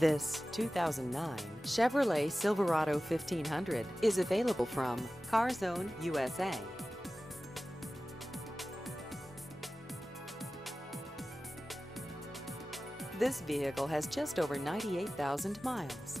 This 2009 Chevrolet Silverado 1500 is available from CarZone USA. This vehicle has just over 98,000 miles.